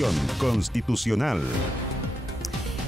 Convención Constitucional.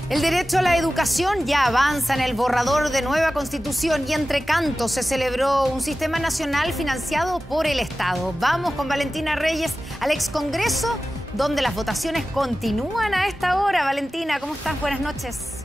El derecho a la educación ya avanza en el borrador de nueva constitución y entre cantos se celebró un sistema nacional financiado por el Estado. Vamos con Valentina Reyes al ex Congreso, donde las votaciones continúan a esta hora. Valentina, ¿cómo estás? Buenas noches.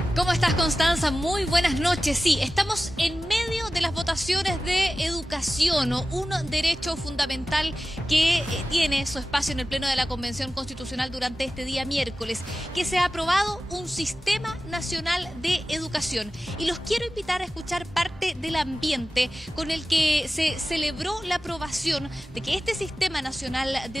¿Cómo estás, Constanza? Muy buenas noches. Sí, estamos en medio de las votaciones de educación, o un derecho fundamental que eh, tiene su espacio en el Pleno de la Convención Constitucional durante este día miércoles, que se ha aprobado un sistema nacional de educación. Y los quiero invitar a escuchar parte del ambiente con el que se celebró la aprobación de que este sistema nacional de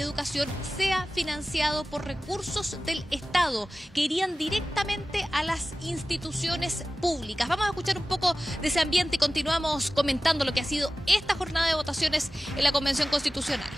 educación sea financiado por recursos del Estado, que irían directamente a las instituciones públicas. Vamos a escuchar un poco de ese ambiente y continuamos comentando lo que ha sido esta jornada de votaciones en la Convención Constitucional.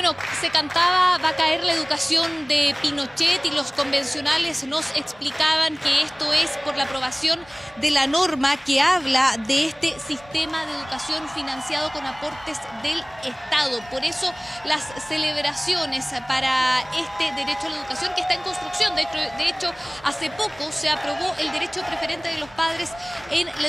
Bueno, se cantaba va a caer la educación de Pinochet y los convencionales nos explicaban que esto es por la aprobación de la norma que habla de este sistema de educación financiado con aportes del Estado. Por eso las celebraciones para este derecho a la educación que está en construcción. De hecho, hace poco se aprobó el derecho preferente de los padres en la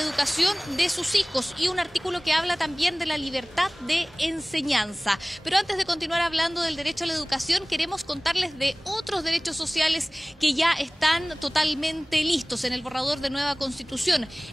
educación de sus hijos y un artículo que habla también de la libertad de enseñanza. Pero antes de continuar hablando del derecho a la educación, queremos contarles de otros derechos sociales que ya están totalmente listos en el borrador de nueva constitución.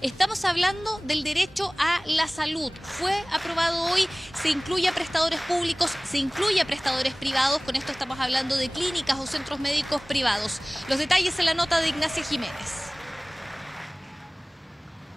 Estamos hablando del derecho a la salud. Fue aprobado hoy, se incluye a prestadores públicos, se incluye a prestadores privados. Con esto estamos hablando de clínicas o centros médicos privados. Los detalles en la nota de Ignacia Jiménez.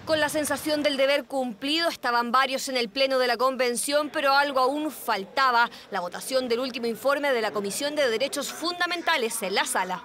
Con la sensación del deber cumplido estaban varios en el pleno de la convención, pero algo aún faltaba, la votación del último informe de la Comisión de Derechos Fundamentales en la sala.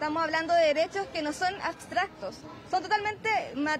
Estamos hablando de derechos que no son abstractos, son totalmente,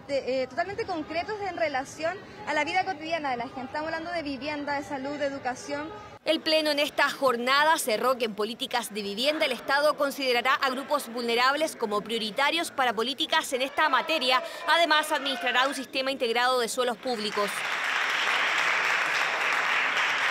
eh, totalmente concretos en relación a la vida cotidiana de la gente. Estamos hablando de vivienda, de salud, de educación, el Pleno en esta jornada cerró que en políticas de vivienda el Estado considerará a grupos vulnerables como prioritarios para políticas en esta materia. Además, administrará un sistema integrado de suelos públicos.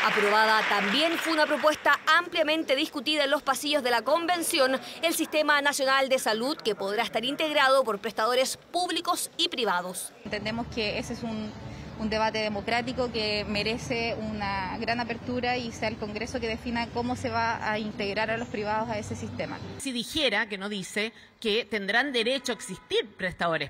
Aprobada también fue una propuesta ampliamente discutida en los pasillos de la convención, el Sistema Nacional de Salud, que podrá estar integrado por prestadores públicos y privados. Entendemos que ese es un un debate democrático que merece una gran apertura y sea el Congreso que defina cómo se va a integrar a los privados a ese sistema. Si dijera, que no dice, que tendrán derecho a existir prestadores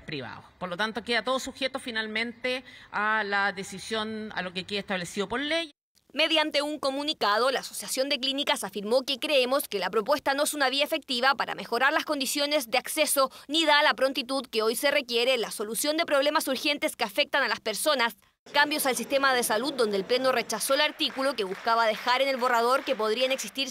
privados. Por lo tanto, queda todo sujeto finalmente a la decisión, a lo que quede establecido por ley. Mediante un comunicado, la Asociación de Clínicas afirmó que creemos que la propuesta no es una vía efectiva para mejorar las condiciones de acceso ni da la prontitud que hoy se requiere en la solución de problemas urgentes que afectan a las personas. Cambios al sistema de salud donde el Pleno rechazó el artículo que buscaba dejar en el borrador que podrían existir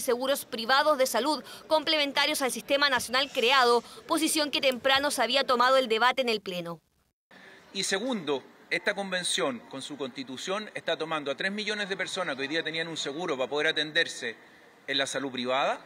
seguros privados de salud complementarios al sistema nacional creado, posición que temprano se había tomado el debate en el Pleno. Y segundo, esta convención, con su constitución, está tomando a tres millones de personas que hoy día tenían un seguro para poder atenderse en la salud privada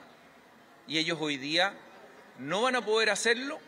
y ellos hoy día no van a poder hacerlo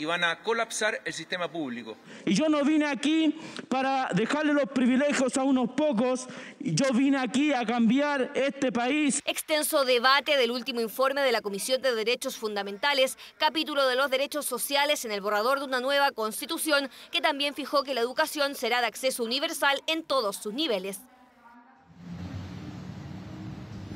y van a colapsar el sistema público. Y yo no vine aquí para dejarle los privilegios a unos pocos, yo vine aquí a cambiar este país. Extenso debate del último informe de la Comisión de Derechos Fundamentales, capítulo de los derechos sociales en el borrador de una nueva constitución que también fijó que la educación será de acceso universal en todos sus niveles.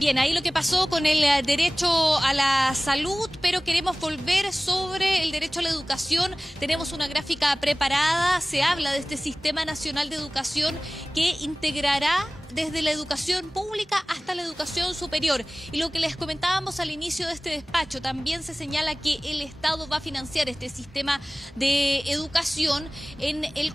Bien, ahí lo que pasó con el eh, derecho a la salud, pero queremos volver sobre el derecho a la educación. Tenemos una gráfica preparada, se habla de este Sistema Nacional de Educación que integrará desde la educación pública hasta la educación superior. Y lo que les comentábamos al inicio de este despacho, también se señala que el Estado va a financiar este sistema de educación en el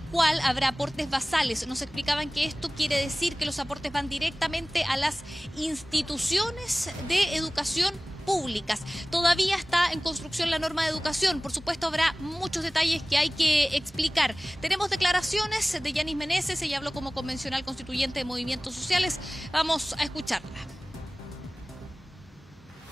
cual habrá aportes basales. Nos explicaban que esto quiere decir que los aportes van directamente a las instituciones de educación públicas. Todavía está en construcción la norma de educación. Por supuesto, habrá muchos detalles que hay que explicar. Tenemos declaraciones de Yanis Meneses, ella habló como convencional constituyente de movimientos sociales. Vamos a escucharla.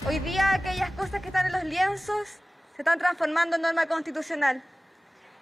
Hoy día aquellas cosas que están en los lienzos se están transformando en norma constitucional.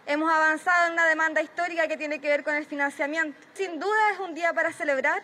Hemos avanzado en una demanda histórica que tiene que ver con el financiamiento. Sin duda es un día para celebrar,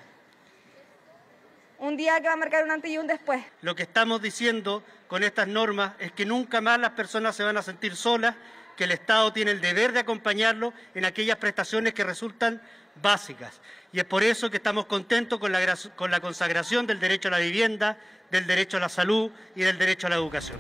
un día que va a marcar un antes y un después. Lo que estamos diciendo con estas normas es que nunca más las personas se van a sentir solas, que el Estado tiene el deber de acompañarlo en aquellas prestaciones que resultan básicas. Y es por eso que estamos contentos con la, con la consagración del derecho a la vivienda, del derecho a la salud y del derecho a la educación.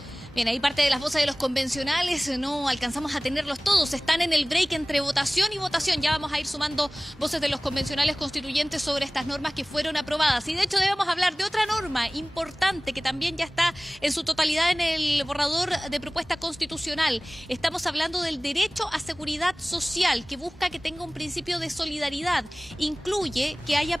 Bien, ahí parte de las voces de los convencionales no alcanzamos a tenerlos todos. Están en el break entre votación y votación. Ya vamos a ir sumando voces de los convencionales constituyentes sobre estas normas que fueron aprobadas. Y de hecho debemos hablar de otra norma importante que también ya está en su totalidad en el borrador de propuesta constitucional. Estamos hablando del derecho a seguridad social que busca que tenga un principio de solidaridad. Incluye que haya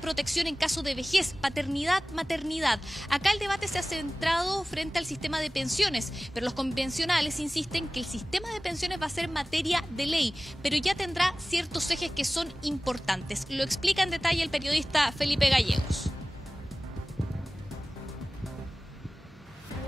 protección en caso de vejez, paternidad, maternidad. Acá el debate se ha centrado frente al sistema de pensiones pero los convencionales insisten que el sistema de pensiones va a ser materia de ley, pero ya tendrá ciertos ejes que son importantes. Lo explica en detalle el periodista Felipe Gallegos.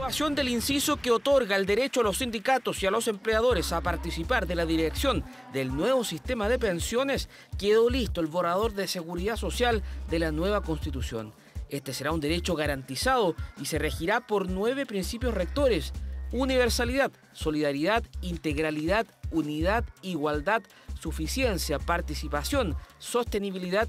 aprobación del inciso que otorga el derecho a los sindicatos y a los empleadores a participar de la dirección del nuevo sistema de pensiones, quedó listo el borrador de seguridad social de la nueva constitución. Este será un derecho garantizado y se regirá por nueve principios rectores universalidad, solidaridad, integralidad, unidad, igualdad, suficiencia, participación, sostenibilidad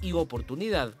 y oportunidad.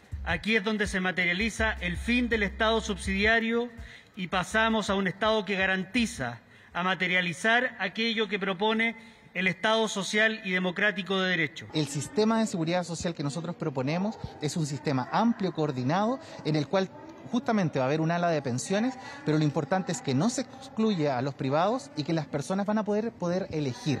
Aquí es donde se materializa el fin del Estado subsidiario y pasamos a un Estado que garantiza, a materializar aquello que propone el Estado social y democrático de derecho. El sistema de seguridad social que nosotros proponemos es un sistema amplio, coordinado, en el cual justamente va a haber un ala de pensiones, pero lo importante es que no se excluye a los privados y que las personas van a poder, poder elegir.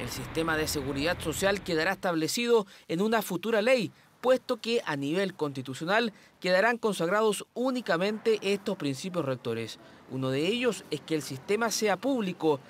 El sistema de seguridad social quedará establecido en una futura ley, puesto que a nivel constitucional quedarán consagrados únicamente estos principios rectores. Uno de ellos es que el sistema sea público,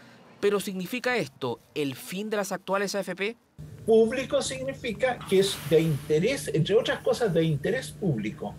pero ¿significa esto el fin de las actuales AFP? Público significa que es de interés, entre otras cosas, de interés público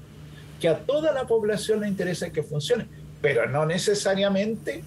que a toda la población le interesa que funcione, pero no necesariamente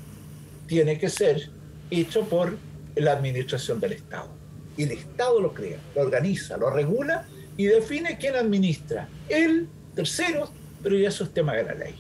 tiene que ser hecho por la administración del Estado. Y el Estado lo crea, lo organiza, lo regula y define quién administra. Él, terceros, pero ya eso es tema de la ley.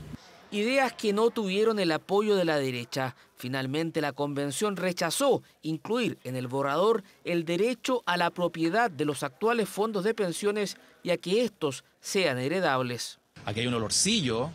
Ideas que no tuvieron el apoyo de la derecha. Finalmente la convención rechazó incluir en el borrador el derecho a la propiedad de los actuales fondos de pensiones y a que estos sean heredables. Aquí hay un olorcillo,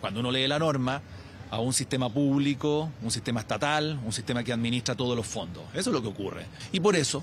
cuando uno lee la norma, a un sistema público, un sistema estatal, un sistema que administra todos los fondos. Eso es lo que ocurre. Y por eso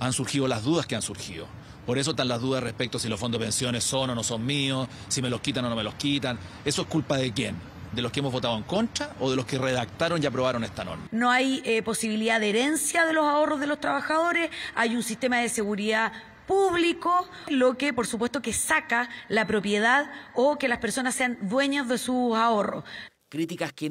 han surgido las dudas que han surgido. Por eso están las dudas respecto a si los fondos de pensiones son o no son míos, si me los quitan o no me los quitan. ¿Eso es culpa de quién? ¿De los que hemos votado en contra o de los que redactaron y aprobaron esta norma? No hay eh, posibilidad de herencia de los ahorros de los trabajadores, hay un sistema de seguridad público, lo que por supuesto que saca la propiedad o que las personas sean dueñas de sus ahorros. Críticas que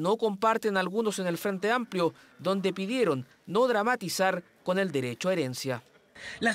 no comparten algunos en el Frente Amplio, donde pidieron no dramatizar con el derecho a herencia.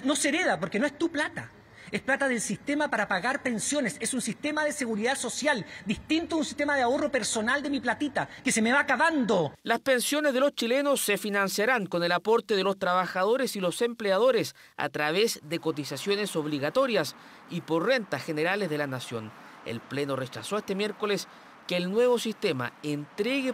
no se hereda porque no es tu plata es plata del sistema para pagar pensiones, es un sistema de seguridad social, distinto a un sistema de ahorro personal de mi platita, que se me va acabando. Las pensiones de los chilenos se financiarán con el aporte de los trabajadores y los empleadores a través de cotizaciones obligatorias y por rentas generales de la nación. El Pleno rechazó este miércoles que el nuevo sistema entregue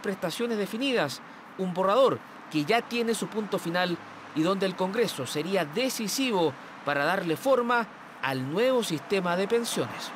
prestaciones definidas, un borrador que ya tiene su punto final y donde el Congreso sería decisivo para darle forma al nuevo sistema de pensiones.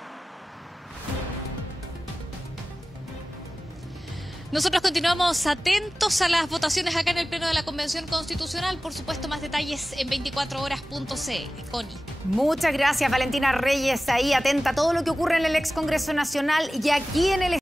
Nosotros continuamos atentos a las votaciones acá en el Pleno de la Convención Constitucional. Por supuesto, más detalles en 24horas.cl. Connie. Muchas gracias, Valentina Reyes. Ahí atenta a todo lo que ocurre en el ex Congreso Nacional y aquí en el